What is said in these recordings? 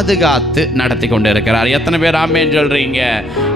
பாதுகாத்து நடத்தி கொண்டு இருக்கிறார் எத்தனை பேர் ஆமேன்னு சொல்றீங்க?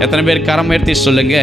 எத்தனை பேர் கரம் உயர்த்தி சொல்லுங்க?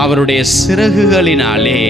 அவருடைய சிறகுகளினாலே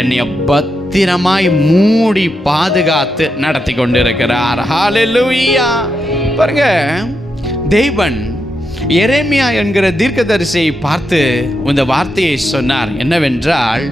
என்னை பத்திரமாய் மூடி பாதுகாத்து நடத்தி கொண்டு இருக்கிறார் ஹalleluya பாருங்க தெய்வன் எரேமியா என்கிற தீர்க்கதரிசியை பார்த்து இந்த வார்த்தையை சொன்னார். என்னவென்றால்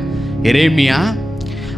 எரேமியா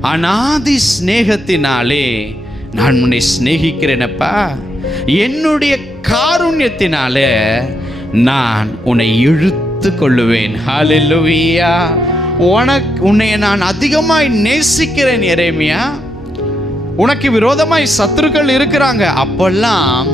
அனாதி சிநேகத்தினாலே நான் உன்னை சிநேகிக்கிறேனப்பா. என்னுடைய காருண்யத்தினாலே நான் உன்னை இழுத்து கொள்ளுவேன். ஹாலெல்லுவியா உனக்கு உன்னை நான் அதிகமாய் நேசிக்கிறேன் எரேமியா. உனக்கு விரோதமாய் சத்துருக்கள் இருக்கிறாங்க. அப்பெல்லாம்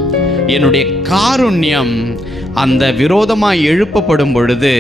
என்னுடைய காருண்யம் அந்த விரோதமாய் எழுப்பப்படும் பொழுது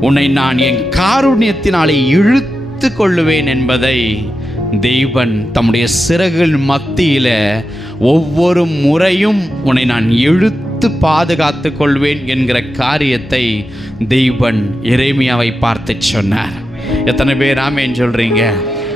உன்னை நான் என் காருண்யத்தினாலே இழுத்து கொள்ளுவேன் என்பதை தெய்வன் தம்முடைய சிறகுகள் மத்தியில ஒவ்வொரு முறையும் உன்னை நான் இழுத்து பாதுகாத்து கொள்வேன் என்கிற காரியத்தை தெய்வன் இறைமையாவை பார்த்து சொன்னார். எத்தனை பேர் ஆமேன்னு சொல்கிறீங்க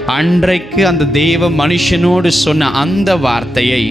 அன்றைக்கு அந்த தெய்வ மனுஷனோடு சொன்ன அந்த வார்த்தையை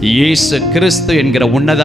இயேசு கிறிஸ்து என்கிற உன்னத